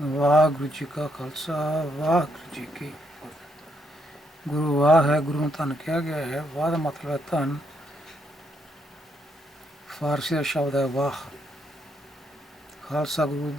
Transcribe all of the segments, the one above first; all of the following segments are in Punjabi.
ਵਾਹਿਗੁਰੂ ਜੀ ਕਾ ਖਾਲਸਾ, ਵਾਹਿਗੁਰੂ ਜੀ ਕੀ ਫਤਿਹ। ਗੁਰੂ ਵਾਹ ਹੈ, ਗੁਰੂ ਨੂੰ ਧੰਨ ਕਿਹਾ ਗਿਆ ਹੈ। ਵਾਹ ਦਾ ਮਤਲਬ ਹੈ ਧੰਨ। ਫਾਰਸੀ ਦਾ ਸ਼ਬਦ ਹੈ ਵਾਹ। ਖਾਲਸਾ ਗੁਰੂ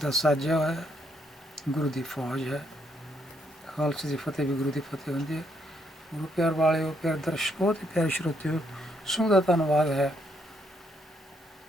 ਦਾ ਸਾਜਾ ਹੈ, ਗੁਰੂ ਦੀ ਫੌਜ ਹੈ। ਖਾਲਸੇ ਦੀ ਫਤਿਹ ਵੀ ਗੁਰੂ ਦੀ ਫਤਿਹ ਹੁੰਦੀ ਹੈ। ਗੁਰੂ ਪਿਆਰ ਵਾਲਿਓ, ਪਿਆਰ ਦਰਸ਼ਕੋ ਤੇ ਪਿਆਰ ਸਰੋਤਿਓ, ਸੋ ਦਾ ਧੰਨਵਾਦ ਹੈ।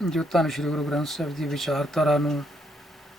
ਜੋ ਧੰਨ ਸ਼੍ਰੀ ਗੁਰੂ ਗ੍ਰੰਥ ਸਾਹਿਬ ਦੀ ਵਿਚਾਰਧਾਰਾ ਨੂੰ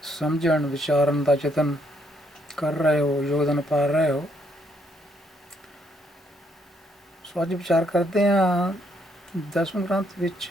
ਸਮਝਣ, ਵਿਚਾਰਨ ਦਾ ਯਤਨ ਕਰ ਰਹੇ ਹੋ, ਯੋਗਦਾਨ ਪਾ ਰਹੇ ਹੋ। ਸੋ ਅੱਜ ਵਿਚਾਰ ਕਰਦੇ ਹਾਂ ਦਸਵੇਂ ਗ੍ਰੰਥ ਵਿੱਚ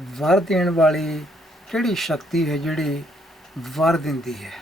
ਵਰ ਦੇਣ ਵਾਲੀ ਕਿਹੜੀ ਸ਼ਕਤੀ ਹੈ ਜਿਹੜੀ ਵਰ ਦਿੰਦੀ ਹੈ?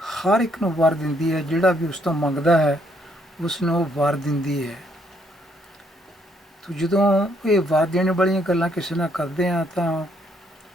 ਹਰ ਇੱਕ ਨੂੰ ਵਰ ਦਿੰਦੀ ਹੈ, ਜਿਹੜਾ ਵੀ ਉਸ ਤੋਂ ਮੰਗਦਾ ਹੈ, ਉਸ ਨੂੰ ਵਰ ਦਿੰਦੀ ਹੈ। ਤੋ ਜਦੋਂ ਇਹ ਵਰ ਦੇਣ ਵਾਲੀਆਂ ਗੱਲਾਂ ਕਿਸੇ ਨਾਲ ਕਰਦੇ ਆ ਤਾਂ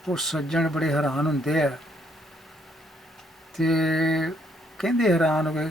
ਉਹ ਸੱਜਣ ਬੜੇ ਹੈਰਾਨ ਹੁੰਦੇ ਆ। ਤੇ ਕਹਿੰਦੇ ਹੈਰਾਨ ਹੋ ਗਏ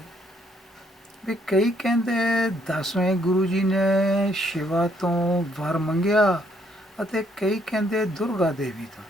ਵੀ ਕਈ ਕਹਿੰਦੇ ਦਸਵੇਂ ਗੁਰੂ ਜੀ ਨੇ ਸ਼ਿਵਾ ਤੋਂ ਵਰ ਮੰਗਿਆ ਅਤੇ ਕਈ ਕਹਿੰਦੇ ਦੁਰਗਾ ਦੇਵੀ ਤੋਂ।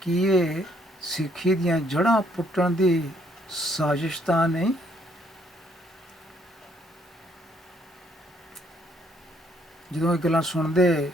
ਕੀ ਇਹ ਸਿੱਖੀ ਦੀਆਂ ਜੜ੍ਹਾਂ ਪੁੱਟਣ ਦੀ ਸਾਜ਼ਿਸ਼ ਤਾਂ ਨਹੀਂ? ਜਦੋਂ ਇਹ ਗੱਲਾਂ ਸੁਣਦੇ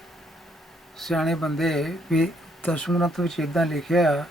ਸਿਆਣੇ ਬੰਦੇ ਵੀ ਦਸਵੇਂ ਵਿੱਚ ਇਦਾਂ ਲਿਖਿਆ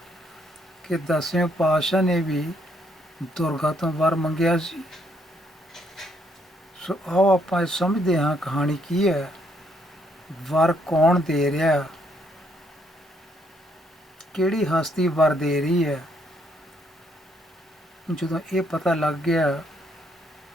ਕਿ ਦਸਵੇਂ ਪਾਤਸ਼ਾਹ ਨੇ ਵੀ ਦੁਰਗਾ ਤੋਂ ਵਰ ਮੰਗਿਆ ਸੀ। ਸੋ ਆਓ ਆਪਾਂ ਇਹ ਸਮਝਦੇ ਹਾਂ ਕਹਾਣੀ ਕੀ ਹੈ। ਵਰ ਕੌਣ ਦੇ ਰਿਹਾ? ਕਿਹੜੀ ਹਸਤੀ ਵਰ ਦੇ ਰਹੀ ਹੈ? ਜਦੋਂ ਇਹ ਪਤਾ ਲੱਗ ਗਿਆ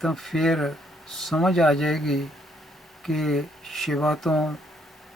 ਤਾਂ ਫਿਰ ਸਮਝ ਆ ਜਾਏਗੀ ਕਿ ਸ਼ਿਵਾ ਤੋਂ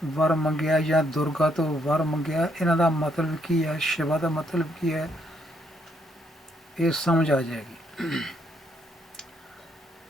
ਵਰ ਮੰਗਿਆ ਜਾਂ ਦੁਰਗਾ ਤੋਂ ਵਰ ਮੰਗਿਆ, ਇਹਨਾਂ ਦਾ ਮਤਲਬ ਕੀ ਹੈ? ਸ਼ਿਵਾ ਦਾ ਮਤਲਬ ਕੀ ਹੈ? ਇਹ ਸਮਝ ਆ ਜਾਏਗੀ।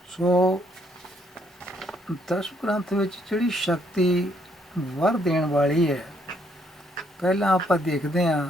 ਸੋ ਦਸ ਗ੍ਰੰਥ ਵਿੱਚ ਜਿਹੜੀ ਸ਼ਕਤੀ ਵਰ ਦੇਣ ਵਾਲੀ ਹੈ, ਪਹਿਲਾਂ ਆਪਾਂ ਦੇਖਦੇ ਹਾਂ,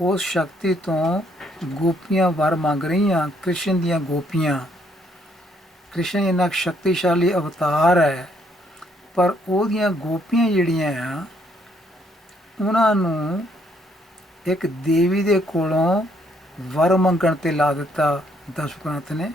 ਉਸ ਸ਼ਕਤੀ ਤੋਂ ਗੋਪੀਆਂ ਵਰ ਮੰਗ ਰਹੀਆਂ, ਕ੍ਰਿਸ਼ਨ ਦੀਆਂ ਗੋਪੀਆਂ। ਕ੍ਰਿਸ਼ਨ ਇੰਨਾ ਕੁ ਸ਼ਕਤੀਸ਼ਾਲੀ ਅਵਤਾਰ ਹੈ ਪਰ ਉਹਦੀਆਂ ਗੋਪੀਆਂ ਜਿਹੜੀਆਂ ਆ, ਉਹਨਾਂ ਨੂੰ ਇੱਕ ਦੇਵੀ ਦੇ ਕੋਲੋਂ ਵਰ ਮੰਗਣ ਤੇ ਲਾ ਦਿੱਤਾ ਦਸ਼ਗ੍ਰੰਥ ਨੇ।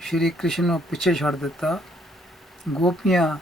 ਸ਼੍ਰੀ ਕ੍ਰਿਸ਼ਨ ਨੂੰ ਪਿੱਛੇ ਛੱਡ ਦਿੱਤਾ। ਗੋਪੀਆਂ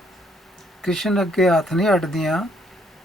ਕ੍ਰਿਸ਼ਨ ਅੱਗੇ ਹੱਥ ਨਹੀਂ ਅੱਡਦੀਆਂ।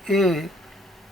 ਇਹ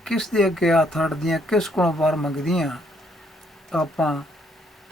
ਕਿਸ ਦੇ ਅੱਗੇ ਹੱਥ ਅੱਡਦੀਆਂ, ਕਿਸ ਕੋਲੋਂ ਵਰ ਮੰਗਦੀਆਂ? ਆਪਾਂ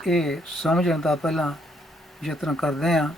ਇਹ ਸਮਝਣ ਦਾ ਪਹਿਲਾਂ ਯਤਨ ਕਰਦੇ ਹਾਂ।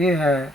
ਇਹ ਹੈ।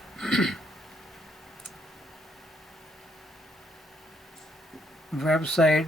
Website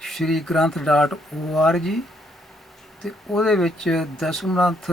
Shri Granth dot org ਤੇ ਉਹਦੇ ਵਿੱਚ ਦਸਮ ਗ੍ਰੰਥ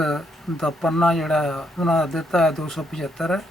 ਦਾ ਪੰਨਾ ਜਿਹੜਾ ਉਹਨਾਂ ਦਾ ਦਿੱਤਾ ਹੈ 275 ਹੈ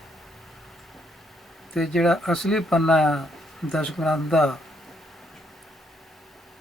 ਤੇ ਜਿਹੜਾ ਅਸਲੀ ਪੰਨਾ ਆ, ਦਸਮ ਗ੍ਰੰਥ ਦਾ,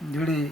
ਜਿਹੜੀ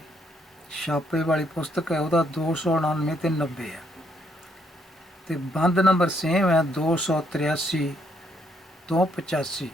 ਛਾਪੇ ਵਾਲੀ ਪੁਸਤਕ ਹੈ, ਉਹਦਾ 299 ਤੇ 90 ਹੈ ਤੇ ਬੰਦ ਨੰਬਰ ਸੇਮ ਹੈ 283 ਤੋਂ 85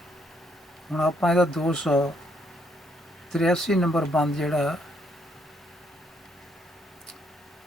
ਹੁਣ ਆਪਾਂ ਇਹਦਾ 283 ਨੰਬਰ ਬੰਦ ਜਿਹੜਾ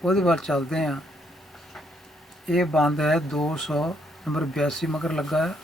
ਉਹਦੇ ਵੱਲ ਚੱਲਦੇ ਹਾਂ। ਇਹ ਬੰਦ ਹੈ 200 ਨੰਬਰ 82 ਮਗਰ ਲੱਗਾ ਹੈ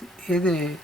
ਤੇ ਇਹਦੇ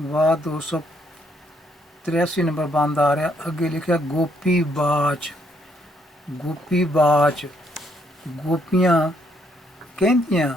ਬਾਅਦ 283 ਨੰਬਰ ਬੰਦ ਆ ਰਿਹਾ। ਅੱਗੇ ਲਿਖਿਆ ਗੋਪੀ ਬਾਚ ਗੋਪੀ ਬਾਚ ਗੋਪੀਆਂ ਕਹਿੰਦੀਆਂ,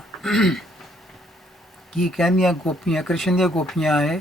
ਕੀ ਕਹਿੰਦੀਆਂ ਗੋਪੀਆਂ, ਕ੍ਰਿਸ਼ਨ ਦੀਆਂ ਗੋਪੀਆਂ ਹੈ?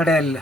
ਅੜੈਲ,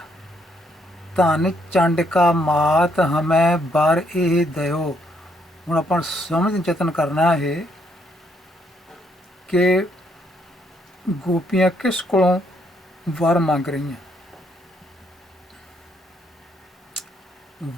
ਧਨ ਚੰਡਕਾ ਮਾਤ ਹਮੈ ਬਰ ਇਹ ਦਇਓ। ਹੁਣ ਆਪਾਂ ਸਮਝਣ ਯਤਨ ਕਰਨਾ ਹੈ ਕਿ ਗੋਪੀਆਂ ਕਿਸ ਕੋਲੋਂ ਵਰ ਮੰਗ ਰਹੀਆਂ?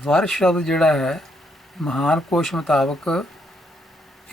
ਵਰ ਸ਼ਬਦ ਜਿਹੜਾ ਹੈ, ਮਹਾਨ ਕੋਸ਼ ਮੁਤਾਬਕ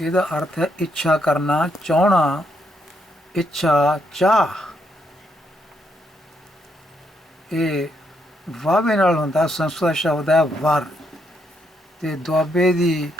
ਇਹਦਾ ਅਰਥ ਹੈ ਇੱਛਾ ਕਰਨਾ, ਚਾਹਣਾ, ਇੱਛਾ, ਚਾਹ। ਇਹ ਵਾਵੇ ਨਾਲ ਹੁੰਦਾ, ਸੰਸਕ੍ਰਿਤ ਸ਼ਬਦ ਹੈ ਵਰ। ਤੇ ਦੁਆਬੇ ਦੀ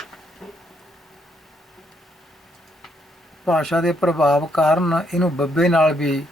ਭਾਸ਼ਾ ਦੇ ਪ੍ਰਭਾਵ ਕਾਰਨ ਇਹਨੂੰ ਬੱਬੇ ਨਾਲ ਵੀ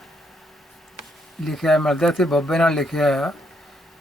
ਲਿਖਿਆ ਮਿਲਦਾ ਤੇ ਬੱਬੇ ਨਾਲ ਲਿਖਿਆ ਆ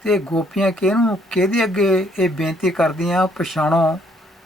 ਤੇ ਗੋਪੀਆਂ ਕਿਹਨੂੰ, ਕਿਹਦੇ ਅੱਗੇ ਇਹ ਬੇਨਤੀ ਕਰਦੀਆਂ, ਪਛਾਣੋ।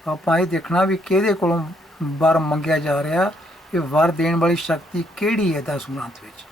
ਆਪਾਂ ਇਹ ਦੇਖਣਾ ਵੀ ਕਿਹਦੇ ਕੋਲੋਂ ਵਰ ਮੰਗਿਆ ਜਾ ਰਿਹਾ ਇਹ ਵਰ ਦੇਣ ਵਾਲੀ ਸ਼ਕਤੀ ਕਿਹੜੀ ਹੈ ਦਸ ਗ੍ਰੰਥ ਵਿੱਚ?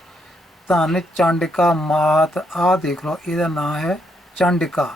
ਧੰਨ ਚੰਡਿਕਾ ਮਾਤ ਆ ਦੇਖ ਲਓ, ਇਹਦਾ ਨਾਮ ਹੈ ਚੰਡਿਕਾ।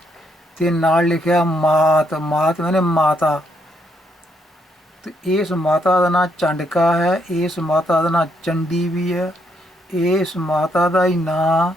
ਤੇ ਨਾਲ ਲਿਖਿਆ ਮਾਤ ਮਾਤ ਮੈਨੇ ਮਾਤਾ। ਤੇ ਇਸ ਮਾਤਾ ਦਾ ਨਾਮ ਚੰਡਿਕਾ ਹੈ, ਇਸ ਮਾਤਾ ਦਾ ਨਾਮ ਚੰਡੀ ਵੀ ਹੈ, ਇਸ ਮਾਤਾ ਦਾ ਹੀ ਨਾਮ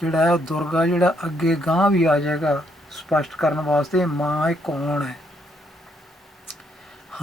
ਜਿਹੜਾ ਹੈ ਦੁਰਗਾ, ਜਿਹੜਾ ਅੱਗੇ ਗਾਂ ਵੀ ਆ ਜਾਏਗਾ, ਸਪਸ਼ਟ ਕਰਨ ਵਾਸਤੇ ਮਾਂ ਇਹ ਕੌਣ ਹੈ?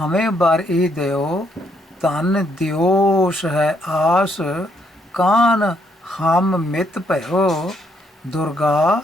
ਹਮੇ ਬਾਰ ਇਹ ਦਿਓ ਤਨ ਦਿਓਸ ਹੈ ਆਸ, ਕਾਨ ਹਮ ਮਿਤ ਭਇਓ। ਦੁਰਗਾ,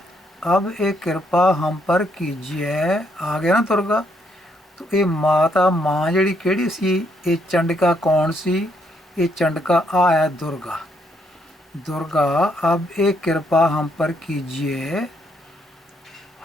ਅਬ ਇਹ ਕਿਰਪਾ ਹਮ ਪਰ ਕੀਜੀਏ ਆ ਗਿਆ ਨਾ ਦੁਰਗਾ? ਤੋ ਇਹ ਮਾਤਾ, ਮਾਂ ਜਿਹੜੀ ਕਿਹੜੀ ਸੀ? ਇਹ ਚੰਡਕਾ ਕੌਣ ਸੀ? ਇਹ ਚੰਡਕਾ ਆ ਹੈ ਦੁਰਗਾ। ਦੁਰਗਾ, ਅਬ ਇਹ ਕਿਰਪਾ ਹਮ ਪਰ ਕੀਜੀਏ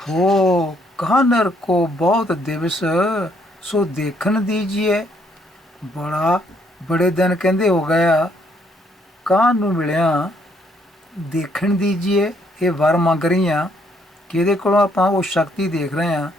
ਹੋ, ਕਾਨਰ ਕੋ ਬਹੁਤ ਦਿਵਸ ਸੋ ਦੇਖਣ ਦੀਜੀਏ। ਬੜਾ, ਬੜੇ ਦਿਨ ਕਹਿੰਦੇ ਹੋ ਗਿਆ ਕਾਨ ਨੂੰ ਮਿਲਿਆ? ਦੇਖਣ ਦੀਜੀਏ, ਇਹ ਵਰ ਮੰਗ ਰਹੀ ਕਿ ਇਹਦੇ ਕੋਲੋਂ ਆਪਾਂ ਉਹ ਸ਼ਕਤੀ ਦੇਖ ਰਹੇ ਹਾਂ।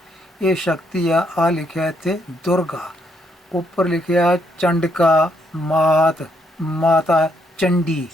ਇਹ ਸ਼ਕਤੀ ਆ ਆ ਲਿਖਿਆ ਇੱਥੇ, ਦੁਰਗਾ। ਉੱਪਰ ਲਿਖਿਆ, ਚੰਡਕਾ, ਮਾਤ, ਮਾਤਾ ਚੰਡੀ।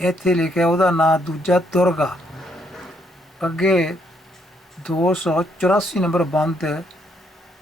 ਇੱਥੇ ਲਿਖਿਆ ਉਹਦਾ ਨਾਮ ਦੂਜਾ ਦੁਰਗਾ। ਅੱਗੇ 284 ਨੰਬਰ ਬੰਦ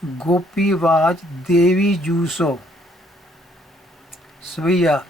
ਗੋਪੀਵਾਚ ਦੇਵੀ ਜੂਸੋ। ਸਵਈਆ,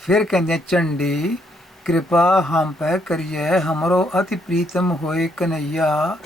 ਫਿਰ ਕਹਿੰਦੇ ਚੰਡੀ ਕਿਰਪਾ ਹਮ ਪੈ ਕਰੀਏ ਹਮਰੋ ਅति ਪ੍ਰੀਤਮ ਹੋਏ ਕਨਈਆ।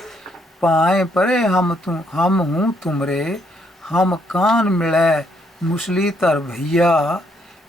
ਪਾਏ ਪਰੇ ਹਮ ਤੂੰ, ਹਮ ਹੂੰ ਤੁਮਰੇ, ਹਮ ਕਾਨ ਮਿਲੈ ਮੁਸਲੀ ਧਰ ਭਈਆ।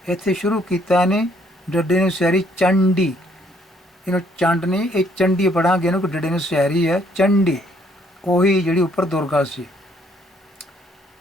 ਇੱਥੇ ਸ਼ੁਰੂ ਕੀਤਾ ਨੇ ਡੱਡੇ ਨੂੰ ਸਿਆਰੀ ਚੰਡੀ। ਇਹਨੂੰ ਚੰਡ ਨਹੀਂ, ਇਹ ਚੰਡੀ ਪੜਾਂਗੇ ਇਹਨੂੰ, ਕਿ ਡੱਡੇ ਨੂੰ ਸਿਆਰੀ ਹੈ, ਚੰਡੀ। ਉਹੀ ਜਿਹੜੀ ਉੱਪਰ ਦੁਰਗਾ ਸੀ।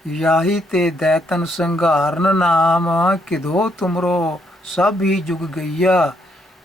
ਯਾਹੀ ਤੇ ਦੈਤਨ ਸੰਘਾਰਨ ਨਾਮ ਕਿਦੋ ਤੁਮਰੋ ਸਭ ਹੀ ਜੁਗ ਗਈਆ।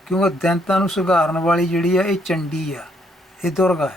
ਕਿਉਂਕਿ ਦੈਂਤਾਂ ਨੂੰ ਸੰਘਾਰਨ ਵਾਲੀ ਜਿਹੜੀ ਆ, ਇਹ ਚੰਡੀ ਆ। ਇਹ ਦੁਰਗਾ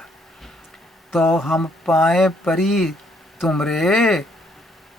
ਤੋ ਹਮ ਪਾਏ ਪਰੀ ਤੁਮਰੇ,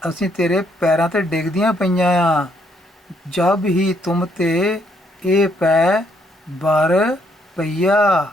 ਅਸੀਂ ਤੇਰੇ ਪੈਰਾਂ ਤੇ ਡਿੱਗਦੀਆਂ ਪਈਆਂ ਆ। ਜਬ ਹੀ ਤੁਮ ਤੇ ਇਹ ਪੈ ਬਰ ਪਈਆ।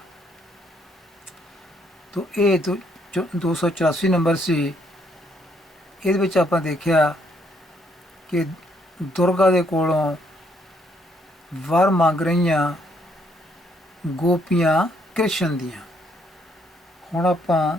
ਤੋ ਇਹ ਦੋ- ਚੋ- 284 ਨੰਬਰ ਸੀ। ਇਹਦੇ ਵਿੱਚ ਆਪਾਂ ਦੇਖਿਆ ਕਿ ਦੁਰਗਾ ਦੇ ਕੋਲੋਂ ਵਰ ਮੰਗ ਰਹੀਆਂ ਗੋਪੀਆਂ ਕ੍ਰਿਸ਼ਨ ਦੀਆਂ। ਹੁਣ ਆਪਾਂ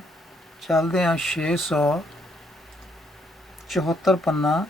ਚੱਲਦੇ ਹਾਂ 674 ਪੰਨਾ।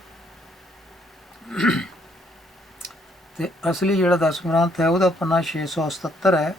ਤੇ ਅਸਲੀ ਜਿਹੜਾ ਦਸ ਗ੍ਰੰਥ ਹੈ, ਉਹਦਾ ਪੰਨਾ 677 ਹੈ।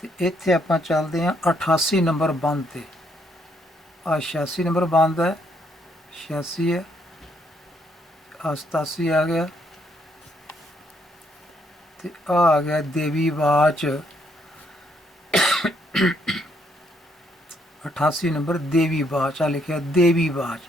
ਤੇ ਇੱਥੇ ਆਪਾਂ ਚੱਲਦੇ ਹਾਂ 88 ਨੰਬਰ ਬੰਦ ਤੇ। ਆ 86 ਨੰਬਰ ਬੰਦ ਹੈ। 86 ਹੈ। ਆ 87 ਆ ਗਿਆ। ਤੇ ਆ ਆ ਗਿਆ Devi watch 88 number Devi watch ਆ ਲਿਖਿਆ ਦੇਵੀ ਵਾਚ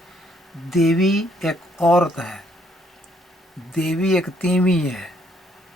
ਦੇਵੀ ਇੱਕ ਔਰਤ ਹੈ। ਦੇਵੀ ਇੱਕ ਤੀਵੀਂ ਹੈ।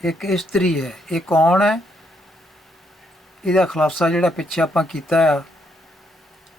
ਇੱਕ ਇਸਤਰੀ ਹੈ। ਇਹ ਕੌਣ ਹੈ? ਇਹਦਾ ਖਲਾਸਾ ਜਿਹੜਾ ਪਿੱਛੇ ਆਪਾਂ ਕੀਤਾ ਆ।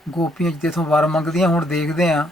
ਗੋਪੀਆਂ ਜਿੱਥੋਂ ਵਾਰ ਮੰਗਦੀਆਂ, ਹੁਣ ਦੇਖਦੇ ਆ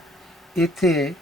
ਇੱਥੇ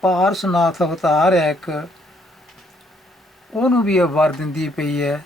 ਪਾਰਸਨਾਥ ਅਵਤਾਰ ਹੈ ਇੱਕ। ਉਹਨੂੰ ਵੀ ਇਹ ਵਰ ਦਿੰਦੀ ਪਈ ਹੈ।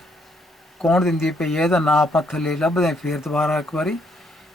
ਕੌਣ ਦਿੰਦੀ ਪਈ ਹੈ? ਇਹਦਾ ਨਾਮ ਆਪਾਂ ਥੱਲੇ ਲੱਭਦੇ ਹਾਂ ਫੇਰ ਦੁਬਾਰਾ ਇੱਕ ਵਾਰੀ।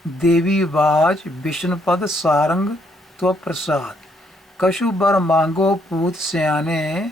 ਦੇਵੀ ਬਾਜ ਵਿਸ਼ਨਪਦ ਸਾਰੰਗ ਤੋ ਪ੍ਰਸਾਦ ਕਸ਼ੂ ਬਰ ਮੰਗੋ ਪੂਤ ਸਿਆਣੇ,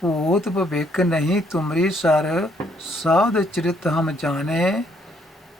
ਭੂਤ ਭਵਿਕ ਨਹੀਂ ਤੁਮਰੀ ਸਰ। ਸਾਧ ਚਰਿਤ ਹਮ ਜਾਣੇ,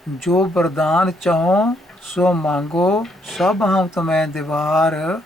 ਜੋ ਵਰਦਾਨ ਚਾਹੋ ਸੋ ਮੰਗੋ, ਸਭ ਹਮ ਤੁਮੈ ਦੀਵਾਰ।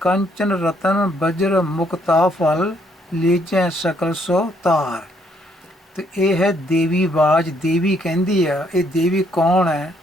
ਕੰਚਨ ਰਤਨ ਬਜਰ ਮੁਕਤਾ ਫਲ ਲੀਜੈ ਸਕਲ ਸੋ ਤਾਰ। ਤੇ ਇਹ ਹੈ ਦੇਵੀ ਬਾਜ। ਦੇਵੀ ਕਹਿੰਦੀ ਆ, ਇਹ ਦੇਵੀ ਕੌਣ ਹੈ?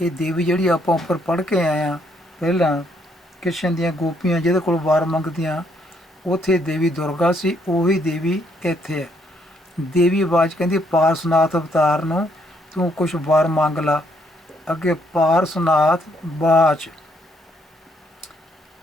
ਇਹ ਦੇਵੀ ਜਿਹੜੀ ਆਪਾਂ ਉੱਪਰ ਪੜ੍ਹ ਕੇ ਆਏ ਆ ਪਹਿਲਾਂ ਕ੍ਰਿਸ਼ਨ ਦੀਆਂ ਗੋਪੀਆਂ ਜਿਹਦੇ ਕੋਲ ਵਾਰ ਮੰਗਦੀਆਂ, ਉਥੇ ਦੇਵੀ ਦੁਰਗਾ ਸੀ, ਉਹੀ ਦੇਵੀ ਇੱਥੇ ਹੈ। ਦੇਵੀ ਬਾਜ ਕਹਿੰਦੀ, ਪਾਰਸਨਾਥ ਅਵਤਾਰ ਨੂੰ ਤੂੰ ਕੁਝ ਵਾਰ ਮੰਗ ਲਾ। ਅੱਗੇ ਪਾਰਸਨਾਥ ਬਾਜ।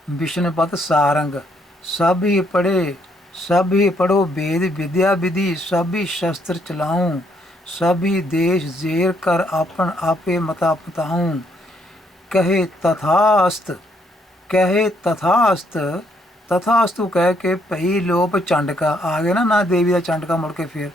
ਵਿਸ਼ਨਪਤ ਸਾਰੰਗ, ਸਭ ਹੀ ਪੜੇ ਸਭ ਹੀ ਪੜੋ ਵੇਦ, ਵਿਦਿਆ ਵਿਧੀ, ਸਭ ਹੀ ਸ਼ਸਤਰ ਚਲਾਉ, ਸਭ ਹੀ ਦੇਸ਼ ਜ਼ੇਰ ਕਰ ਆਪਣ ਆਪੇ ਮਤਾ ਪਤਾਉ। ਕਹੇ ਤਥਾਸਤ ਕਹੇ ਤਥਾਸਤ, ਤਥਾਸਤੂ ਕਹਿ ਕੇ ਭਈ ਲੋਪ ਚੰਡਕਾ, ਆ ਗਿਆ ਨਾ ਨਾ ਦੇਵੀ ਦਾ ਚੰਡਕਾ ਮੁੜ ਕੇ ਫਿਰ।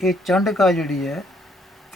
ਇਹ ਚੰਡਕਾ ਜਿਹੜੀ ਹੈ,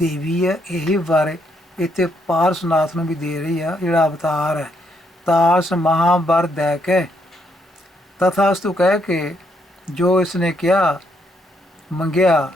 ਦੇਵੀ ਹੈ, ਇਹ ਵਰ ਇੱਥੇ ਪਾਰਸਨਾਥ ਨੂੰ ਵੀ ਦੇ ਰਹੀ ਆ, ਜਿਹੜਾ ਅਵਤਾਰ ਹੈ। ਤਾਸ ਮਹਾਬਰ ਦੇ ਕੇ। ਤਥਾਸਤੂ ਕਹਿ ਕੇ ਜੋ ਇਸਨੇ ਕਿਹਾ, ਮੰਗਿਆ,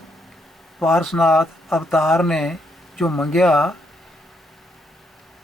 ਪਾਰਸਨਾਥ ਅਵਤਾਰ ਨੇ ਜੋ ਮੰਗਿਆ,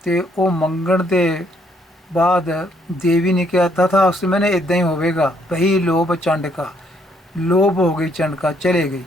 ਤੇ ਉਹ ਮੰਗਣ ਦੇ ਬਾਅਦ ਦੇਵੀ ਨੇ ਕਿਹਾ, ਤਥਾ ਉਸ ਮੈਨੇ ਇਦਾਂ ਹੀ ਹੋਵੇਗਾ ਪਹੀ ਲੋਭ ਚੰਡਕਾ, ਲੋਭ ਹੋ ਗਈ, ਚੰਡਕਾ ਚਲੇ ਗਈ।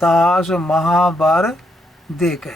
ਤਾਸ ਮਹਾਬਰ ਦੇ ਕੇ,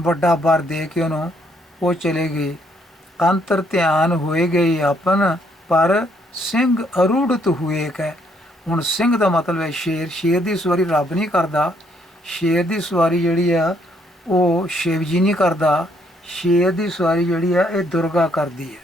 ਵੱਡਾ ਬਰ ਦੇ ਕੇ ਉਹਨੂੰ, ਉਹ ਚਲੇ ਗਈ ਅੰਤਰ ਧਿਆਨ ਹੋਏ ਗਏ ਆਪਨ, ਪਰ ਸਿੰਘ ਅਰੂੜਤ ਹੋਏ ਕੈ। ਹੁਣ ਸਿੰਘ ਦਾ ਮਤਲਬ ਹੈ ਸ਼ੇਰ। ਸ਼ੇਰ ਦੀ ਸਵਾਰੀ ਰੱਬ ਨਹੀਂ ਕਰਦਾ। ਸ਼ੇਰ ਦੀ ਸਵਾਰੀ ਜਿਹੜੀ ਆ, ਉਹ ਸ਼ਿਵ ਜੀ ਨਹੀਂ ਕਰਦਾ। ਸ਼ੇਰ ਦੀ ਸਵਾਰੀ ਜਿਹੜੀ ਆ, ਇਹ ਦੁਰਗਾ ਕਰਦੀ ਹੈ।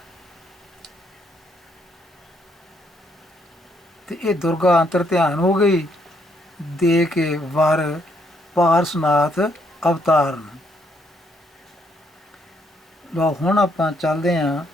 ਤੇ ਇਹ ਦੁਰਗਾ ਅੰਤਰ ਧਿਆਨ ਹੋ ਗਈ। ਦੇ ਕੇ ਵਰ ਪਾਰਸਨਾਥ ਅਵਤਾਰ ਨੂੰ ਲੋ ਹੁਣ ਆਪਾਂ ਚੱਲਦੇ ਆਂ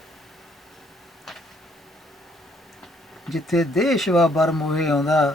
ਜਿੱਥੇ ਦੇਸ਼ਵਾ ਬਰ ਮੋਹੇ ਆਉਂਦਾ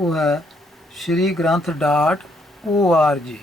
ਉਹ ਹੈ Shri Granth dot org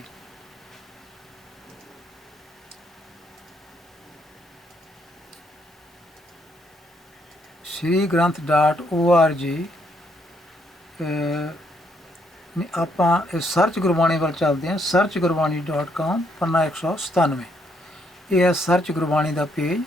Shri Granth dot org ਅਹ, ਨਹੀਂ, ਆਪਾਂ ਇਹ ਸਰਚ ਗੁਰਬਾਣੀ ਵੱਲ ਚੱਲਦੇ ਹਾਂ ਸਰਚ searchgurbani.com ਪੰਨਾ 197 ਇਹ ਹੈ ਸਰਚ ਗੁਰਬਾਣੀ ਦਾ ਪੇਜ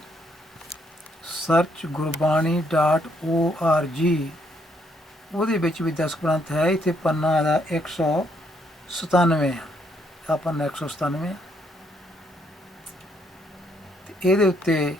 searchgurbani.org ਉਹਦੇ ਵਿੱਚ ਵੀ 10 ਗ੍ਰੰਥ ਹੈ। ਇੱਥੇ ਪੰਨਾ ਦਾ 197 ਹੈ। ਆ ਪੰਨਾ 197 ਹੈ। ਤੇ ਇਹਦੇ ਉੱਤੇ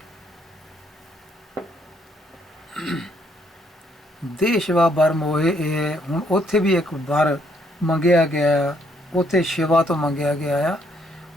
ਦੇਸ਼ਵਾ ਬਰ ਮੋਹੇ ਇਹ ਹੁਣ ਉੱਥੇ ਵੀ ਇੱਕ ਬਰ ਮੰਗਿਆ ਗਿਆ। ਉੱਥੇ ਸ਼ਿਵਾ ਤੋਂ ਮੰਗਿਆ ਗਿਆ ਆ।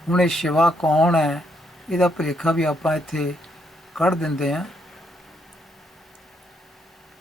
ਹੁਣ ਇਹ ਸ਼ਿਵਾ ਕੌਣ ਹੈ? ਇਹਦਾ ਭਲੇਖਾ ਵੀ ਆਪਾਂ ਇੱਥੇ ਕੱਢ ਦਿੰਦੇ ਆ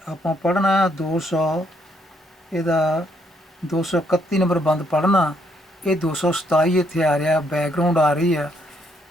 ਆਪਾਂ ਪੜਨਾ 200 ਇਹਦਾ 231 ਨੰਬਰ ਬੰਦ ਪੜਨਾ ਇਹ 227 ਇੱਥੇ ਆ ਰਿਹਾ ਬੈਕਗ੍ਰਾਉਂਡ ਆ ਰਹੀ ਆ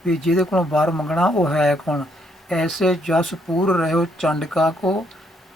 ਵੀ ਜਿਹਦੇ ਕੋਲੋਂ ਬਾਹਰ ਮੰਗਣਾ ਉਹ ਹੈ ਕੌਣ ऐसे जस पूर रहो चंडका को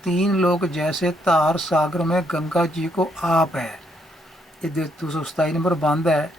तीन लोग जैसे तार सागर में गंगा जी को आप है ਇਹ ਦੇ 227 ਨੰਬਰ ਬੰਦ ਹੈ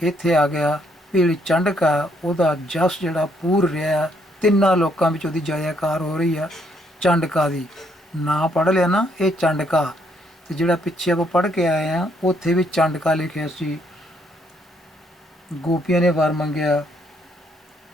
ਇੱਥੇ ਆ ਗਿਆ ਵੀ ਜਿਹੜੀ ਚੰਡਕਾ ਉਹਦਾ ਜਸ ਜਿਹੜਾ ਪੂਰ ਰਿਹਾ, ਤਿੰਨਾਂ ਲੋਕਾਂ ਵਿੱਚ ਉਹਦੀ ਜਾਇਆਕਾਰ ਹੋ ਰਹੀ ਆ, ਚੰਡਕਾ ਦੀ। ਨਾਂ ਪੜ ਲਿਆ ਨਾ ਇਹ ਚੰਡਕਾ। ਤੇ ਜਿਹੜਾ ਪਿੱਛੇ ਆਪਾਂ ਪੜ ਕੇ ਆਏ ਆ, ਉੱਥੇ ਵੀ ਚੰਡਕਾ ਲਿਖਿਆ ਸੀ। ਗੋਪੀਆਂ ਨੇ ਵਰ ਮੰਗਿਆ,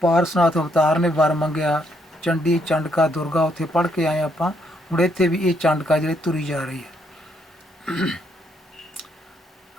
ਪਾਰਸਨਾਥ ਅਵਤਾਰ ਨੇ ਵਰ ਮੰਗਿਆ, ਚੰਡੀ, ਚੰਡਕਾ, ਦੁਰਗਾ, ਉੱਥੇ ਪੜ ਕੇ ਆਏ ਆਪਾਂ। ਹੁਣ ਇੱਥੇ ਵੀ ਇਹ ਚੰਡਕਾ ਜਿਹੜੀ ਤੁਰੀ ਜਾ ਰਹੀ ਹੈ।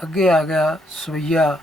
ਅੱਗੇ ਆ ਗਿਆ ਸਵਈਆ।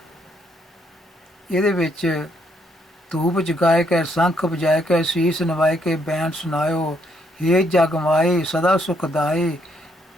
ਇਹਦੇ ਵਿੱਚ ਧੂਪ ਜਗਾਏ ਕੇ, ਸੰਖ ਵਜਾਏ ਕੇ, ਸੀਸ ਨਵਾਏ ਕੇ ਬੈਂਡ ਸੁਨਾਇਓ ਹੇ ਜਗਮਾਏ ਸਦਾ ਸੁਖਦਾਏ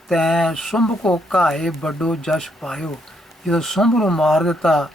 ਤੈ ਸੁੰਭ ਕੋ ਘਾਏ, ਵੱਡੋ ਜਸ਼ ਪਾਇਓ। ਜਦੋਂ ਸੁੰਭ ਨੂੰ ਮਾਰ ਦਿੱਤਾ,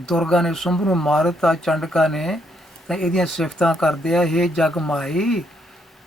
ਦੁਰਗਾ ਨੇ ਸੁੰਭ ਨੂੰ ਮਾਰ ਦਿੱਤਾ, ਚੰਡਕਾ ਨੇ, ਤਾਂ ਇਹਦੀਆਂ ਸਿਫਤਾਂ ਕਰਦੇ ਆ, ਹੇ ਜਗ ਮਾਈ,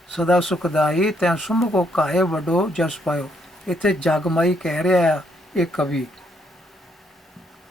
ਸਦਾ ਸੁਖਦਾਈ ਤੈ ਸੁੰਭ ਕੋ ਘਾਏ, ਵੱਡੋ ਜਸ ਪਾਇਓ। ਇੱਥੇ ਜਗਮਾਈ ਕਹਿ ਰਿਹਾ ਇਹ ਕਵੀ।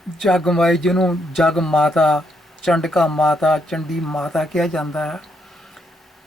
ਜਗ ਮਾਈ ਜਿਹਨੂੰ ਜਗ ਮਾਤਾ, ਚੰਡਕਾ ਮਾਤਾ, ਚੰਡੀ ਮਾਤਾ ਕਿਹਾ ਜਾਂਦਾ ਹੈ।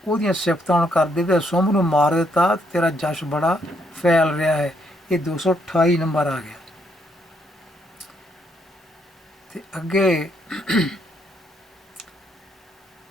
ਉਹਦੀਆਂ ਸਿਫਤਾਂ ਕਰਦੇ ਤੇ ਸੁੰਭ ਨੂੰ ਮਾਰ ਦਿੱਤਾ ਤੇਰਾ ਜਸ਼ ਬੜਾ ਫੈਲ ਰਿਹਾ ਹੈ। ਇਹ 228 ਨੰਬਰ ਆ ਗਿਆ। ਤੇ ਅੱਗੇ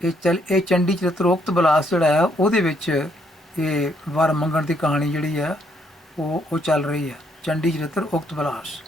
ਇਹ ਚਲ, ਇਹ ਚੰਡੀ ਚਿਤਰੋਕਤ ਬਲਾਸ ਜਿਹੜਾ ਹੈ, ਉਹਦੇ ਵਿੱਚ ਇਹ ਵਰ ਮੰਗਣ ਦੀ ਕਹਾਣੀ ਜਿਹੜੀ ਹੈ, ਉਹ ਉਹ ਚੱਲ ਰਹੀ ਹੈ। ਚੰਡੀ ਚਿਤਰ ਉਕਤ ਬਲਾਸ।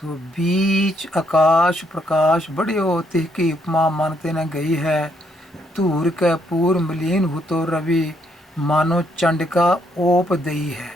ਸੋ ਬੀਚ, ਆਕਾਸ਼, ਪ੍ਰਕਾਸ਼ ਬੜਿਓ ਤਿਹ ਕੀ ਉਪਮਾ ਮਨ ਤੇ ਨ ਗਈ ਹੈ। ਧੂਰ ਕੈ ਪੂਰ ਮਲੀਨ ਹੁਤੋ ਰਵੀ, ਮਾਨੋ ਚੰਡਕਾ ਓਪ ਦਈ ਹੈ।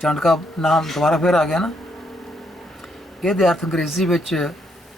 ਚੰਡਕਾ ਨਾਮ ਦੁਬਾਰਾ ਫੇਰ ਆ ਗਿਆ ਨਾ। ਇਹਦੇ ਅਰਥ ਅੰਗਰੇਜ਼ੀ ਵਿੱਚ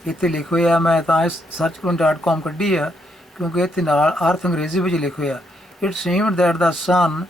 ਇੱਥੇ ਲਿਖੇ ਹੋਇਆ ਮੈਂ ਤਾਂ ਇਸ searchcon.com ਕੱਢੀ ਆ, ਕਿਉਂਕਿ ਇੱਥੇ ਨਾਲ ਅਰਥ ਅੰਗਰੇਜ਼ੀ ਵਿੱਚ ਲਿਖੇ ਹੋਇਆ it seemed that the sun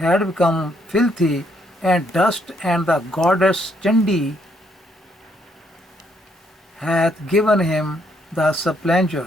had become filthy and dust and the goddess Chandi hath given him the splendor.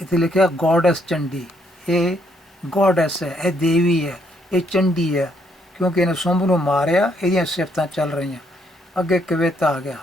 ਇੱਥੇ ਲਿਖਿਆ goddess ਚੰਡੀ ਇਹ goddess ਹੈ ਇਹ ਦੇਵੀ ਹੈ ਇਹ ਚੰਡੀ ਹੈ ਕਿਉਂਕਿ ਇਹਨੇ ਸੁੰਭ ਨੂੰ ਮਾਰਿਆ ਇਹਦੀਆਂ ਸਿਫਤਾਂ ਚੱਲ ਰਹੀਆਂ ਅੱਗੇ ਕਵਿਤਾ ਆ ਗਿਆ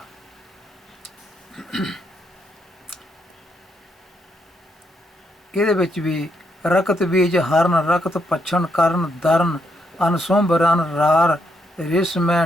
ਇਹਦੇ ਵਿੱਚ ਵੀ ਰਕਤ ਬੀਜ ਹਰਨ ਰਕਤ ਪਛਣ ਕਰਨ ਦਰਨ ਅਨਸੁੰਭ ਰਨ ਰਾਰ ਰਿਸਮੈ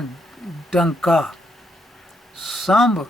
ਡੰਕਾ ਸੰਭ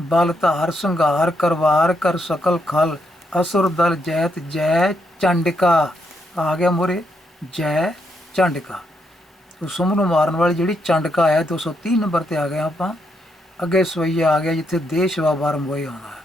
ਬਲ ਧਾਰ ਸੰਘਾਰ ਕਰਵਾਰ ਕਰ ਸਕਲ ਖਲ, ਅਸੁਰ ਦਲ ਜੈਤ ਜੈ ਚੰਡਿਕਾ। ਆ ਗਿਆ ਮੋਰੇ, ਜੈ ਚੰਡਿਕਾ। ਤੋ ਸੁਮ ਨੂੰ ਮਾਰਨ ਵਾਲੀ ਜਿਹੜੀ ਚੰਡਕਾ ਹੈ 230 ਨੰਬਰ ਤੇ ਆ ਗਿਆ ਆਪਾਂ। ਅੱਗੇ ਸਵਈਆ ਆ ਗਿਆ ਜਿੱਥੇ ਦੇਸ਼ ਵਾਰ ਮੋਏ ਆਉਂਦਾ ਹੈ।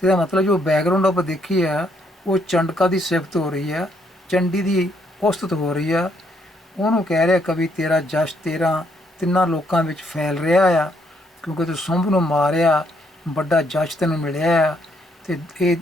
ਤੇ ਇਹਦਾ ਮਤਲਬ ਜੋ ਬੈਕਗ੍ਰਾਉਂਡ ਆਪਾਂ ਦੇਖੀ ਹੈ, ਉਹ ਚੰਡਕਾ ਦੀ ਸਿਫਤ ਹੋ ਰਹੀ ਆ ਚੰਡੀ ਦੀ ਉਸਤਤ ਹੋ ਰਹੀ ਆ ਉਹਨੂੰ ਕਹਿ ਰਿਹਾ ਕਵੀ, ਤੇਰਾ ਜਸ਼ ਤੇਰਾ ਤਿੰਨਾਂ ਲੋਕਾਂ ਵਿੱਚ ਫੈਲ ਰਿਹਾ ਆ, ਕਿਉਂਕਿ ਤੂੰ ਸੁੰਭ ਨੂੰ ਮਾਰਿਆ ਵੱਡਾ ਜਸ਼ ਤੈਨੂੰ ਮਿਲਿਆ ਆ। ਤੇ ਇਹ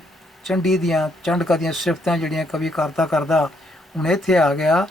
ਚੰਡੀ ਦੀਆਂ, ਚੰਡਕਾ ਦੀਆਂ ਸਿਫਤਾਂ ਜਿਹੜੀਆਂ ਕਵੀ ਕਰਦਾ ਕਰਦਾ ਹੁਣ ਇੱਥੇ ਆ ਗਿਆ।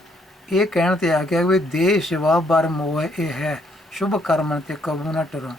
ਇਹ ਕਹਿਣ ਤੇ ਆ ਗਿਆ ਵੀ ਦੇਸ਼ ਵਾ ਬਰ ਮੋਹ ਇਹ ਹੈ, ਸ਼ੁਭ ਕਰਮਨ ਤੇ ਕਬੂ ਨਾ ਟਰੋ।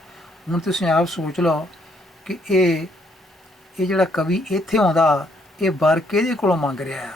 ਹੁਣ ਤੁਸੀਂ ਆਪ ਸੋਚ ਲਓ ਕਿ ਇਹ ਇਹ ਜਿਹੜਾ ਕਵੀ ਇੱਥੇ ਆਉਂਦਾ, ਇਹ ਬਰ ਕਿਹਦੇ ਕੋਲੋਂ ਮੰਗ ਰਿਹਾ ਆ?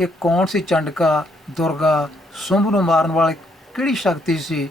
ਇਹ ਕੌਣ ਸੀ ਚੰਡਕਾ, ਦੁਰਗਾ, ਸੁੰਭ ਨੂੰ ਮਾਰਨ ਵਾਲੀ ਕਿਹੜੀ ਸ਼ਕਤੀ ਸੀ?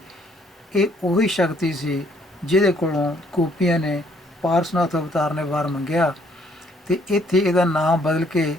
ਇਹ ਉਹੀ ਸ਼ਕਤੀ ਸੀ ਜਿਹਦੇ ਕੋਲੋਂ ਗੋਪੀਆਂ ਨੇ ਪਾਰਸਨਾਥ ਅਵਤਾਰ ਨੇ ਵਾਰ ਮੰਗਿਆ ਤੇ ਇੱਥੇ ਇਹਦਾ ਨਾਮ ਬਦਲ ਕੇ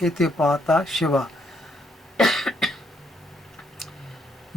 ਇੱਥੇ ਪਾਤਾ ਸ਼ਿਵਾ।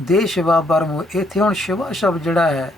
ਦੇ ਸ਼ਿਵਾ ਬਰਮੋ ਇੱਥੇ ਹੁਣ ਸ਼ਿਵਾ ਸ਼ਬਦ ਜਿਹੜਾ ਹੈ,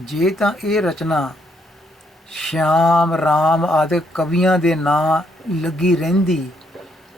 ਜੇ ਤਾਂ ਇਹ ਰਚਨਾ ਸ਼ਾਮ ਰਾਮ ਆਦਿ ਕਵੀਆਂ ਦੇ ਨਾਂ ਲੱਗੀ ਰਹਿੰਦੀ,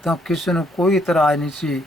ਤਾਂ ਕਿਸੇ ਨੂੰ ਕੋਈ ਇਤਰਾਜ਼ ਨਹੀਂ ਸੀ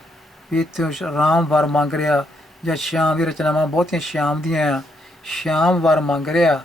ਵੀ ਇੱਥੇ ਰਾਮ ਵਰ ਮੰਗ ਰਿਹਾ ਜਾਂ ਸ਼ਾਮ ਦੀ ਰਚਨਾਵਾਂ ਬਹੁਤੀਆਂ ਸ਼ਾਮ ਦੀਆਂ ਆ। ਸ਼ਾਮ ਵਾਰ ਮੰਗ ਰਿਹਾ,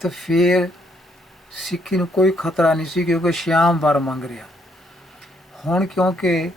ਤਾਂ ਫਿਰ ਸਿੱਖੀ ਨੂੰ ਕੋਈ ਖਤਰਾ ਨਹੀਂ ਸੀ ਕਿਉਂਕਿ ਸ਼ਾਮ ਵਾਰ ਮੰਗ ਰਿਹਾ। ਹੁਣ ਕਿਉਂਕਿ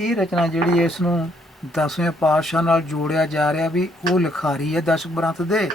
ਇਹ ਰਚਨਾ ਜਿਹੜੀ ਇਸ ਨੂੰ ਦਸਵੇਂ ਪਾਤਸ਼ਾਹ ਨਾਲ ਜੋੜਿਆ ਜਾ ਰਿਹਾ ਵੀ ਉਹ ਲਿਖਾਰੀ ਹੈ ਦਸ ਗ੍ਰੰਥ ਦੇ,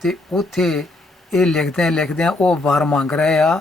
ਤੇ ਉੱਥੇ ਇਹ ਲਿਖਦੇ ਲਿਖਦੇ ਉਹ ਵਾਰ ਮੰਗ ਰਹੇ ਆ,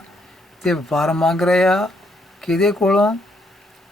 ਤੇ ਵਾਰ ਮੰਗ ਰਹੇ ਆ ਕਿਹਦੇ ਕੋਲੋਂ?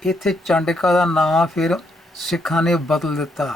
ਇੱਥੇ ਚੰਡਿਕਾ ਦਾ ਨਾਮ ਫਿਰ ਸਿੱਖਾਂ ਨੇ ਬਦਲ ਦਿੱਤਾ।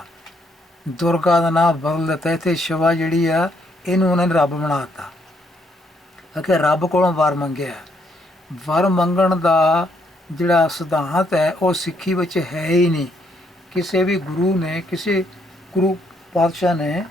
ਦੁਰਗਾ ਦਾ ਨਾਮ ਬਦਲ ਦਿੱਤਾ। ਇੱਥੇ ਸ਼ਿਵਾ ਜਿਹੜੀ ਆ, ਇਹਨੂੰ ਉਹਨਾਂ ਨੇ ਰੱਬ ਬਣਾਤਾ ਅਕੇ ਰੱਬ ਕੋਲੋਂ ਵਰ ਮੰਗਿਆ। ਵਰ ਮੰਗਣ ਦਾ ਜਿਹੜਾ ਸਿਧਾਂਤ ਹੈ, ਉਹ ਸਿੱਖੀ ਵਿੱਚ ਹੈ ਹੀ ਨਹੀਂ। ਕਿਸੇ ਵੀ ਗੁਰੂ ਨੇ, ਕਿਸੇ ਗੁਰੂ ਪਾਤਸ਼ਾਹ ਨੇ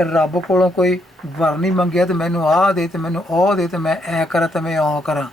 ਰੱਬ ਕੋਲੋਂ ਕੋਈ ਵਰ ਨਹੀਂ ਮੰਗਿਆ ਤੇ ਮੈਨੂੰ ਆਹ ਦੇ ਤੇ ਮੈਨੂੰ ਉਹ ਦੇ ਤੇ ਮੈਂ ਐ ਕਰਾਂ ਤੇ ਮੈਂ ਉਹ ਕਰਾਂ।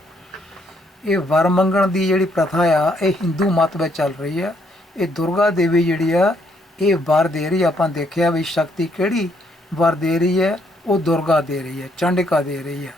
ਇਹ ਵਰ ਮੰਗਣ ਦੀ ਜਿਹੜੀ ਪ੍ਰਥਾ ਆ, ਇਹ ਹਿੰਦੂ ਮਤ ਵਿੱਚ ਚੱਲ ਰਹੀ ਆ। ਇਹ ਦੁਰਗਾ ਦੇਵੀ ਜਿਹੜੀ ਆ ਇਹ ਵਰ ਦੇ ਰਹੀ, ਆਪਾਂ ਦੇਖਿਆ ਵੀ ਸ਼ਕਤੀ ਕਿਹੜੀ ਵਰ ਦੇ ਰਹੀ ਹੈ? ਉਹ ਦੁਰਗਾ ਦੇ ਰਹੀ ਹੈ, ਚੰਡਿਕਾ ਦੇ ਰਹੀ ਹੈ,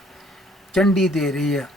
ਚੰਡੀ ਦੇ ਰਹੀ ਹੈ।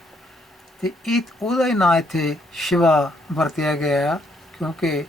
ਤੇ ਇਹ ਉਹਦਾ ਹੀ ਨਾਂ ਇੱਥੇ ਸ਼ਿਵਾ ਵਰਤਿਆ ਗਿਆ ਆ, ਕਿਉਂਕਿ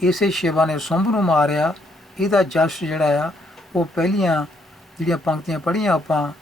ਇਸੇ ਸ਼ਿਵਾ ਨੇ ਸੁੰਭ ਨੂੰ ਮਾਰਿਆ। ਇਹਦਾ ਜਸ਼ ਜਿਹੜਾ ਆ, ਉਹ ਪਹਿਲੀਆਂ ਜਿਹੜੀਆਂ ਪੰਕਤੀਆਂ ਪੜ੍ਹੀਆਂ ਆਪਾਂ,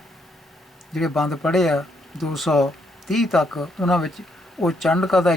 ਜਿਹੜੇ ਬੰਦ ਪੜ੍ਹੇ ਆ 230 ਤੱਕ, ਉਹਨਾਂ ਵਿੱਚ ਉਹ ਚੰਡਕਾ ਦਾ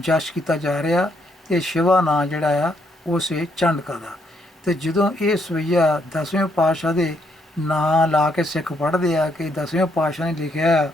ਜਸ਼ ਕੀਤਾ ਜਾ ਰਿਹਾ। ਤੇ ਸ਼ਿਵਾ ਨਾਂ ਜਿਹੜਾ ਆ ਉਸੇ ਸੇ ਦਾ। ਤੇ ਜਦੋਂ ਇਹ ਸਵਈਆ ਦਸਵੇਂ ਪਾਤਸ਼ਾਹ ਦੇ ਨਾਂ ਲਾ ਕੇ ਸਿੱਖ ਪੜ੍ਹਦੇ ਆ ਕਿ ਦਸਵੇਂ ਪਾਤਸ਼ਾਹ ਨੇ ਲਿਖਿਆ ਆ,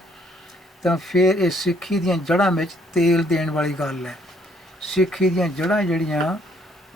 ਤਾਂ ਫਿਰ ਇਹ ਸਿੱਖੀ ਦੀਆਂ ਜੜ੍ਹਾਂ ਵਿੱਚ ਤੇਲ ਦੇਣ ਵਾਲੀ ਗੱਲ ਹੈ। ਸਿੱਖੀ ਦੀਆਂ ਜੜ੍ਹਾਂ ਜਿਹੜੀਆਂ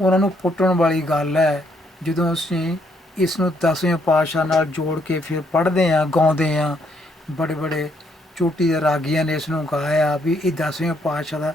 ਉਹਨਾਂ ਨੂੰ ਪੁੱਟਣ ਵਾਲੀ ਗੱਲ ਹੈ। ਜਦੋਂ ਅਸੀਂ ਇਸ ਨੂੰ ਦਸਵੇਂ ਪਾਤਸ਼ਾਹ ਨਾਲ ਜੋੜ ਕੇ ਫਿਰ ਪੜ੍ਹਦੇ ਆ ਗਾਉਂਦੇ ਆ ਬੜੇ ਬੜੇ ਚੋਟੀ ਦੇ ਰਾਗੀਆਂ ਨੇ ਇਸ ਨੂੰ ਗਾਇਆ ਵੀ ਇਹ ਦਸਵੇਂ ਪਾਤਸ਼ਾਹ ਦਾ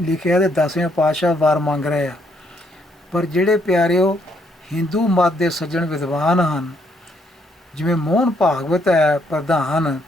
ਲਿਖਿਆ ਤੇ ਦਸਵੇਂ ਪਾਤਸ਼ਾਹ ਵਾਰ ਮੰਗ ਰਹੇ ਆ। ਪਰ ਜਿਹੜੇ ਪਿਆਰਿਓ ਹਿੰਦੂ ਮਤ ਦੇ ਸੱਜਣ ਵਿਦਵਾਨ ਹਨ, ਜਿਵੇਂ ਮੋਹਨ ਭਾਗਵਤ ਹੈ ਪ੍ਰਧਾਨ,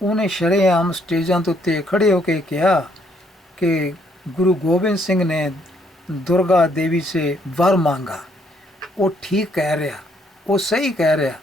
ਉਹਨੇ ਸ਼ਰੇਆਮ ਸਟੇਜਾਂ ਦੇ ਉੱਤੇ ਖੜੇ ਹੋ ਕੇ ਕਿਹਾ ਕਿ ਗੁਰੂ ਗੋਬਿੰਦ ਸਿੰਘ ਨੇ ਦੁਰਗਾ ਦੇਵੀ ਸੇ ਵਰ ਮੰਗਾ। ਉਹ ਠੀਕ ਕਹਿ ਰਿਹਾ, ਉਹ ਸਹੀ ਕਹਿ ਰਿਹਾ,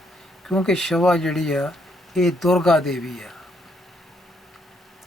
ਕਿਉਂਕਿ ਸ਼ਵਾ ਜਿਹੜੀ ਆ, ਇਹ ਦੁਰਗਾ ਦੇਵੀ ਆ।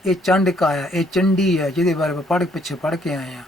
ਇਹ ਚੰਡਕਾ ਆ ਇਹ ਚੰਡੀ ਆ, ਜਿਹਦੇ ਬਾਰੇ ਪੜ੍ਹ ਪਿੱਛੇ ਪੜ੍ਹ ਕੇ ਆਏ ਆ।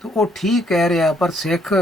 ਤਾਂ ਉਹ ਠੀਕ ਕਹਿ ਰਿਹਾ, ਪਰ ਸਿੱਖ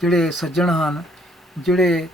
ਜਿਹੜੇ ਸੱਜਣ ਹਨ, ਜਿਹੜੇ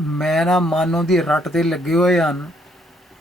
ਮੈਂ ਨਾ ਮਾਨੋ ਦੀ ਰੱਟ ਤੇ ਲੱਗੇ ਹੋਏ ਹਨ,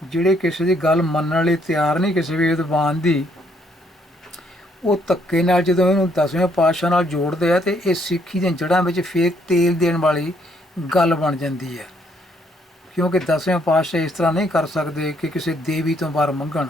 ਜਿਹੜੇ ਕਿਸੇ ਦੀ ਗੱਲ ਮੰਨਣ ਲਈ ਤਿਆਰ ਨਹੀਂ ਕਿਸੇ ਵੀ ਵਿਦਵਾਨ ਦੀ, ਉਹ ਧੱਕੇ ਨਾਲ ਜਦੋਂ ਇਹਨੂੰ ਦਸਵੇਂ ਪਾਤਸ਼ਾਹ ਨਾਲ ਜੋੜਦੇ ਆ ਤੇ ਇਹ ਸਿੱਖੀ ਦੀਆਂ ਜੜ੍ਹਾਂ ਵਿੱਚ ਫੇਰ ਤੇਲ ਦੇਣ ਵਾਲੀ ਗੱਲ ਬਣ ਜਾਂਦੀ ਹੈ। ਕਿਉਂਕਿ ਦਸਵੇਂ ਪਾਤਸ਼ਾਹ ਇਸ ਤਰ੍ਹਾਂ ਨਹੀਂ ਕਰ ਸਕਦੇ ਕਿ ਕਿਸੇ ਦੇਵੀ ਤੋਂ ਵਰ ਮੰਗਣ।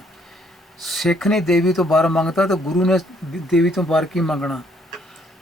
ਸਿੱਖ ਨੇ ਦੇਵੀ ਤੋਂ ਵਰ ਮੰਗਤਾ ਤਾਂ ਗੁਰੂ ਨੇ ਦੇਵੀ ਤੋਂ ਵਰ ਕੀ ਮੰਗਣਾ?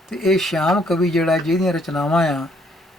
ਤੇ ਇਹ ਸ਼ਾਮ ਕਵੀ ਜਿਹੜਾ ਜਿਹਦੀਆਂ ਰਚਨਾਵਾਂ ਆ,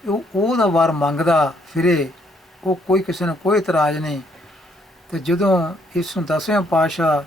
ਉਹ ਉਹਦਾ ਵਰ ਮੰਗਦਾ ਫਿਰੇ, ਉਹ ਕੋਈ ਕਿਸੇ ਨੂੰ ਕੋਈ ਇਤਰਾਜ਼ ਨਹੀਂ। ਤੇ ਜਦੋਂ ਇਸ ਨੂੰ ਦਸਵੇਂ ਪਾਤਸ਼ਾਹ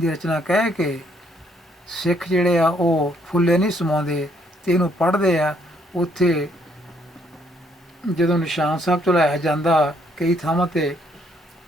ਦੀ ਰਚਨਾ ਕਹਿ ਕੇ ਸਿੱਖ ਜਿਹੜੇ ਆ, ਉਹ ਫੁੱਲੇ ਨਹੀਂ ਸਮਾਉਂਦੇ ਤੇ ਇਹਨੂੰ ਪੜ੍ਹਦੇ ਆ, ਉੱਥੇ ਜਦੋਂ ਨਿਸ਼ਾਨ ਸਾਹਿਬ ਤੋਂ ਲਾਇਆ ਜਾਂਦਾ ਕਈ ਥਾਵਾਂ ਤੇ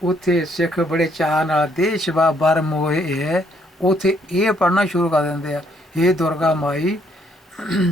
ਉੱਥੇ ਸਿੱਖ ਬੜੇ ਚਾਅ ਨਾਲ ਦੇਸ਼ ਵਾ ਬਰ ਮੋਏ ਹੈ। ਉੱਥੇ ਇਹ ਪੜ੍ਹਨਾ ਸ਼ੁਰੂ ਕਰ ਦਿੰਦੇ ਆ हे ਦੁਰਗਾ ਮਾਈ,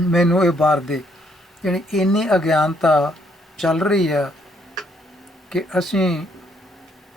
ਮੈਨੂੰ ਇਹ ਬਾਰ ਦੇ। ਯਾਨੀ ਇੰਨੀ ਅਗਿਆਨਤਾ ਚੱਲ ਰਹੀ ਆ ਕਿ ਅਸੀਂ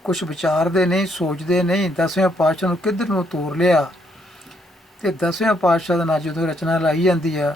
ਕੁਝ ਵਿਚਾਰਦੇ ਨਹੀਂ, ਸੋਚਦੇ ਨਹੀਂ। ਦਸਵੇਂ ਪਾਤਸ਼ਾਹ ਨੂੰ ਕਿੱਧਰ ਨੂੰ ਤੋਰ ਲਿਆ? ਤੇ ਦਸਵੇਂ ਪਾਤਸ਼ਾਹ ਦਾ ਨਾਲ ਜਦੋਂ ਰਚਨਾ ਲਾਈ ਜਾਂਦੀ ਆ,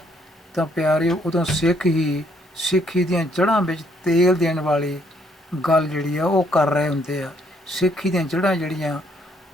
ਤਾਂ ਪਿਆਰਿਓ, ਉਦੋਂ ਸਿੱਖ ਹੀ ਸਿੱਖੀ ਦੀਆਂ ਜੜ੍ਹਾਂ ਵਿੱਚ ਤੇਲ ਦੇਣ ਵਾਲੀ ਗੱਲ ਜਿਹੜੀ ਆ, ਉਹ ਕਰ ਰਹੇ ਹੁੰਦੇ ਆ। ਸਿੱਖੀ ਦੀਆਂ ਜੜ੍ਹਾਂ ਜਿਹੜੀਆਂ,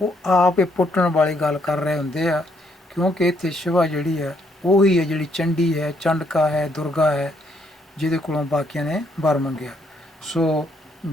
ਉਹ ਆਪ ਹੀ ਪੁੱਟਣ ਵਾਲੀ ਗੱਲ ਕਰ ਰਹੇ ਹੁੰਦੇ ਆ। ਕਿਉਂਕਿ ਇੱਥੇ ਸ਼ਿਵਾ ਜਿਹੜੀ ਆ, ਉਹੀ ਹੈ ਜਿਹੜੀ ਚੰਡੀ ਹੈ, ਚੰਡਕਾ ਹੈ, ਦੁਰਗਾ ਹੈ, ਜਿਹਦੇ ਕੋਲੋਂ ਬਾਕੀਆਂ ਨੇ ਵਰ ਮੰਗਿਆ। ਸੋ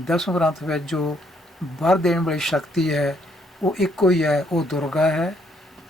ਦਸਮ ਗ੍ਰੰਥ ਵਿੱਚ ਜੋ ਵਰ ਦੇਣ ਵਾਲੀ ਸ਼ਕਤੀ ਹੈ, ਉਹ ਇੱਕੋ ਹੀ ਹੈ, ਉਹ ਦੁਰਗਾ ਹੈ।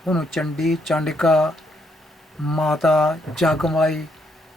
ਉਹਨੂੰ ਚੰਡੀ, ਚੰਡਿਕਾ, ਮਾਤਾ, ਜਗਮਾਈ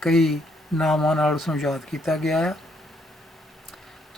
ਕਈ ਨਾਮਾਂ ਨਾਲ ਉਸ ਨੂੰ ਯਾਦ ਕੀਤਾ ਗਿਆ ਹੈ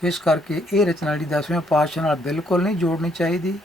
ਇਸ ਕਰਕੇ ਇਹ ਰਚਨਾ ਜਿਹੜੀ ਦਸਵੇਂ ਪਾਤਸ਼ਾਹ ਨਾਲ ਬਿਲਕੁਲ ਨਹੀਂ ਜੋੜਨੀ ਚਾਹੀਦੀ।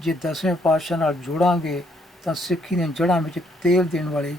ਜੇ ਦਸਵੇਂ ਪਾਤਸ਼ਾਹ ਨਾਲ ਜੋੜਾਂਗੇ, ਤਾਂ ਸਿੱਖੀ ਦੀਆਂ ਜੜ੍ਹਾਂ ਵਿੱਚ ਤੇਲ ਦੇਣ ਵਾਲੀ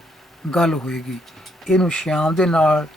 ਗੱਲ ਹੋਏਗੀ। ਇਹਨੂੰ ਸ਼ਾਮ ਦੇ ਨਾਲ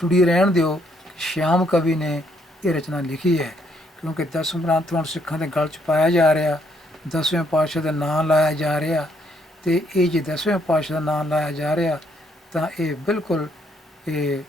ਜੁੜੀ ਰਹਿਣ ਦਿਓ। ਸ਼ਾਮ ਕਵੀ ਨੇ ਇਹ ਰਚਨਾ ਲਿਖੀ ਹੈ, ਕਿਉਂਕਿ ਦਸਮ ਗ੍ਰੰਥ ਹੁਣ ਸਿੱਖਾਂ ਦੇ ਗਲ 'ਚ ਪਾਇਆ ਜਾ ਰਿਹਾ। ਦਸਵੇਂ ਪਾਤਸ਼ਾਹ ਦਾ ਨਾਮ ਲਾਇਆ ਜਾ ਰਿਹਾ ਤੇ ਇਹ ਜੇ ਦਸਵੇਂ ਪਾਤਸ਼ਾਹ ਦਾ ਨਾਮ ਲਾਇਆ ਜਾ ਰਿਹਾ, ਤਾਂ ਇਹ ਬਿਲਕੁਲ ਇਹ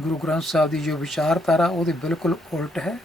ਗੁਰੂ ਗ੍ਰੰਥ ਸਾਹਿਬ ਦੀ ਜੋ ਵਿਚਾਰਧਾਰਾ, ਉਹਦੇ ਬਿਲਕੁਲ ਉਲਟ ਹੈ।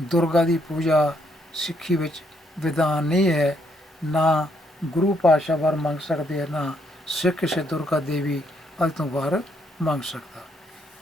ਦੁਰਗਾ ਦੀ ਪੂਜਾ ਸਿੱਖੀ ਵਿੱਚ ਵਿਧਾਨ ਨਹੀਂ ਹੈ। ਨਾ ਗੁਰੂ ਪਾਤਸ਼ਾਹ ਵਰ ਮੰਗ ਸਕਦੇ ਹੈ ਨਾ ਸਿੱਖ ਕਿਸੇ ਦੁਰਗਾ ਦੇਵੀ ਅੱਜ ਤੋਂ ਵਰ ਮੰਗ ਸਕਦਾ।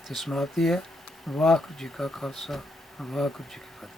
ਤੇ ਸਮਾਪਤੀ ਹੈ। ਵਾਹਿਗੁਰੂ ਜੀ ਕਾ ਖਾਲਸਾ, ਵਾਹਿਗੁਰੂ ਜੀ ਕੀ ਫਤਿਹ।